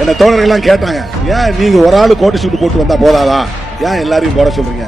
என்ன தோழர்கள் எல்லாம் கேட்டாங்க ஏன் நீங்க ஒரு ஆளு கோட்டு சூட்டு போட்டு வந்தா போதாதா? ஏன் எல்லாரையும் போட சொல்றீங்க?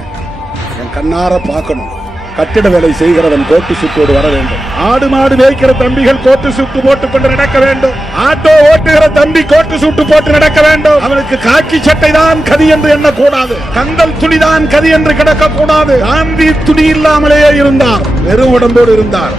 என் கண்ணார பார்க்கணும். கட்டிட வேலை செய்கிறவன் கோட்டு சுட்டோடு வர வேண்டும். ஆடு மாடு மேய்க்கிற தம்பிகள் கோட்டு சுட்டு போட்டுக் கொண்டு நடக்க வேண்டும். ஆட்டோ ஓட்டுகிற தம்பி கோட்டு சுட்டு போட்டு நடக்க வேண்டும். அவனுக்கு காக்கி சட்டை தான் கதி என்று எண்ணக்கூடாது. கந்தல் துணிதான் கதி என்று கிடக்க கூடாது காந்தி துணி இல்லாமலேயே இருந்தார். வெறும் உடம்போடு இருந்தார்.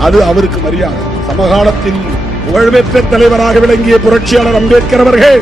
அது அவருக்கு மரியாதை. சமகாலத்தில் புகழ்பெற்ற தலைவராக விளங்கிய புரட்சியாளர் அம்பேத்கர் அவர்கள்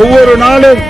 ஒவ்வொரு நாளும்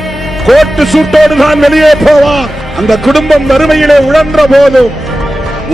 கோட்டு சூட்டோடு தான் வெளியே போவார். அந்த குடும்பம் வறுமையிலே உழன்ற போதும்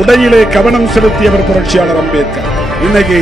உடையிலே கவனம் செலுத்தியவர் புரட்சியாளர் அம்பேத்கர். இன்னைக்கு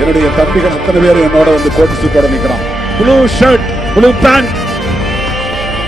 என்னுடைய தம்பிகள் அத்தனை பேர் என்னோட வந்து கோட்டு சூட்டோட நிக்கிறான் blue shirt blue pant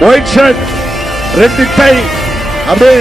white shirt red tie அப்படியே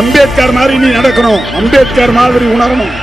அம்பேத்கர் மாதிரி நீ நடக்கணும். அம்பேத்கர் மாதிரி உணரணும்.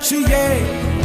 She yeah.